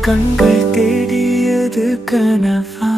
கண்கள் தேடியது கனவா?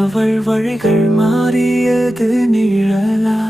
அவள் வழிகள் மாறியது நிழலா?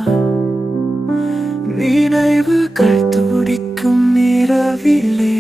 நினைவுகள் துடிக்கும் நிறவிலே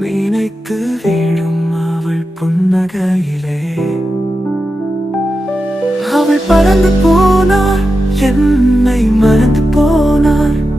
நினைத்து வீழும் அவள் புன்னகையிலே. அவள் பறந்து போனாள் என்னை மறந்து போனாள்.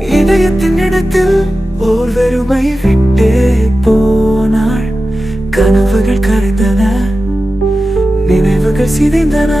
இதயத்தின் இடத்தில் ஓர் வெறுமை விட்டே போனாள். கனவுகள் கரைந்தன நினைவுகள் சிதைந்தன.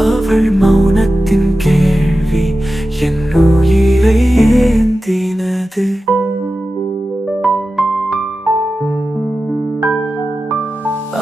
அவள் மௌனத்தின் கேள்வி என் உயிரை ஏந்தினது?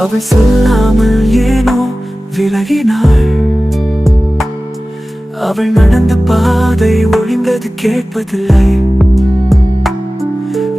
அவள் சொல்லாமல் ஏனோ விலகினாள். அவள் நடந்த பாதை ஒழிந்தது கேட்பதில்லை.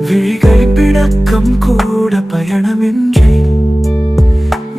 விழிகள் பிணக்கம் கூட பயணமின்றி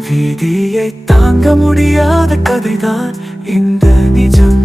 வீதியை தாங்க முடியாத கதைதான் இந்த நிஜம்.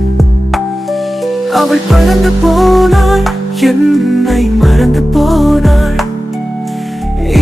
அவள் பறந்து போனாள் என்னை மறந்து போனாள்.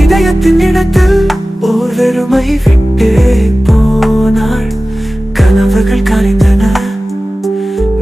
இதயத்தின் இடத்தில் ஓர் வெறுமை விட்டே போனாள். கனவுகள் கரைந்தன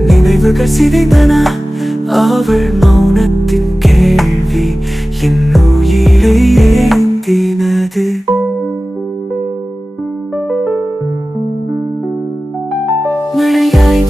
நினைவுகள் சிதைந்தன. அவள் மௌனத்தின்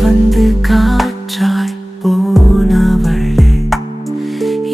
வந்து காற்றாய் போனவளே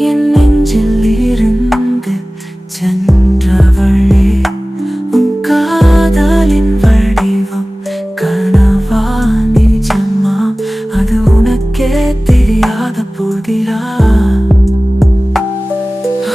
என் நெஞ்சில் இருந்து சென்றவளே உன் காதலின் வடிவம் கனவா நிஜமா? அது உனக்கே தெரியாத போகிறா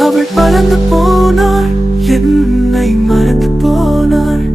அவள் பறந்து போனாள் என்னை மறந்து போனாள்.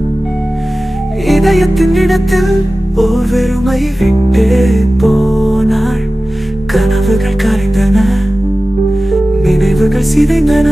இதயத்தின் இடத்தில் ஓர் வெறுமை விட்டே போனாள். கனவுகள் கரைந்தன நினைவுகள் சிதைந்தன.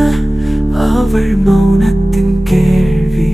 அவள் மௌனத்தின் கேள்வி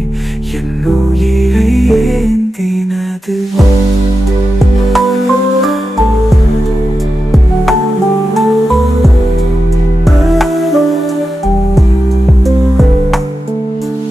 என் உயிரை ஏந்தினது?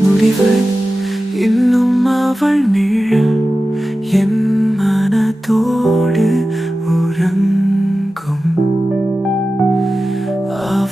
முடிவு. இன்னும் அவள் நிழல் என்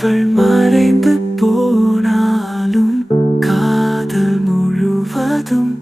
அவள் மறைந்து போனாலும் காதல் முழுவதும்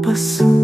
பசும்